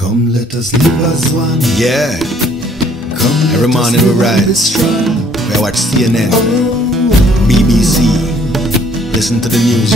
Come, let us live as one. Yeah. Come, Every morning we rise. We watch CNN, Oh, BBC, oh, oh. listen to the news,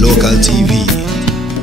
local TV.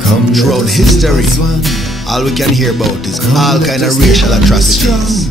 Come, Throughout history, live as one. all we can hear about is Come, all kind of racial atrocities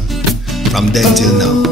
from then till now.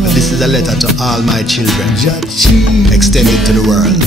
But this is a letter to all my children. extended to the world.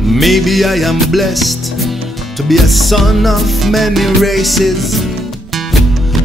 Maybe I am blessed to be a son of many races.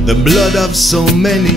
The blood of so many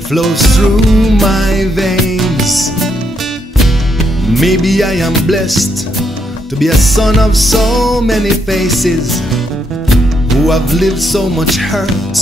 flows through my veins. Maybe I am blessed to be a son of so many faces who have lived so much hurt,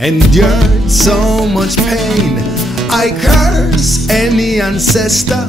endured so much pain. I curse any ancestor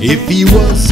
if he was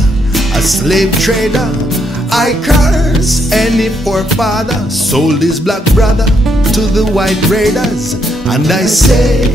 a slave trader. I curse any poor father sold his black brother to the white raiders. And I say,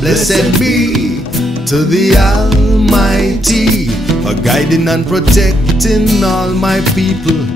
Blessed be to the Almighty for guiding and protecting all my people,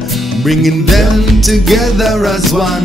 bringing them together as one.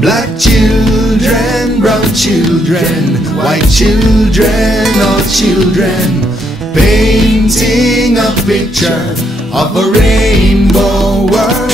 Black children, brown children, white children, all children, painting a picture of a rainbow world.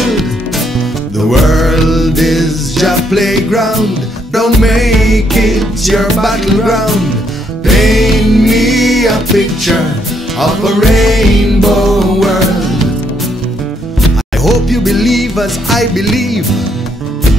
The world is your playground, don't make it your battleground. Paint me a picture of a rainbow world. I hope you believe as I believe.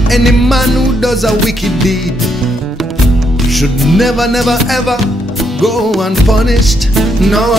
Any man who does a wicked deed should never, never, ever go unpunished. No,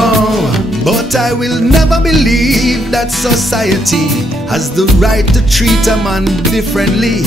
but I will never believe that society has the right to treat a man differently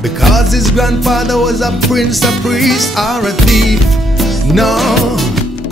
because his grandfather was a prince, a priest, or a thief. No,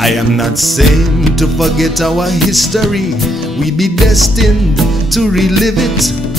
I am not saying to forget our history. We be destined to relive it.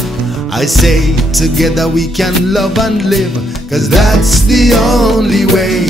I say together we can love and live, cause that's the only way.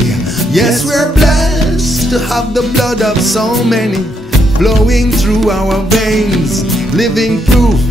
Yes, we're blessed to have the blood of so many flowing through our veins, living proof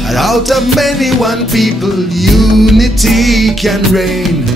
that out of many one people unity can reign.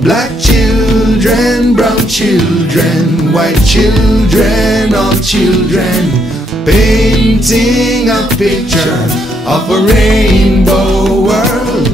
Black children, brown children, white children, all children, painting a picture of a rainbow world.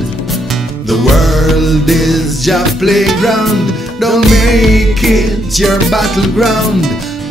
The world is your playground, don't make it your battleground.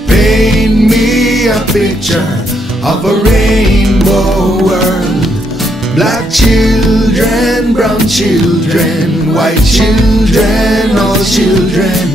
Paint me a picture of a rainbow world. Black children, brown children, white children, all children,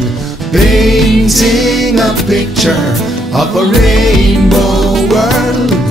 painting a picture of a rainbow world.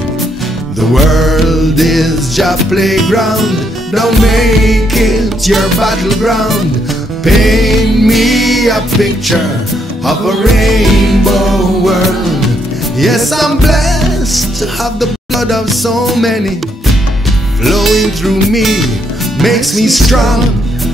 The world is your playground, don't make it your battleground. Paint me a picture of a rainbow world. Yes, I'm blessed to have the blood of so many flowing through me makes me strong,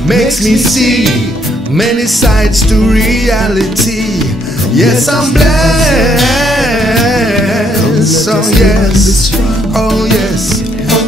makes me see many sides to reality. Yes, I'm blessed. Oh, yes. Oh, yes.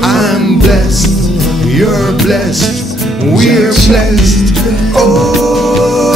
I'm blessed. You're blessed. We're blessed. Oh.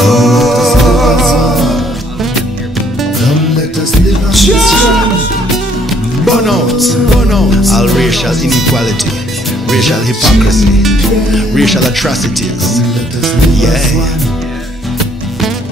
Come, let us live and be strong. Burn out, burn out all racial inequality, racial hypocrisy, racial atrocities. Come, let us live Yeah.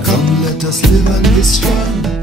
Come, let us live and be strong.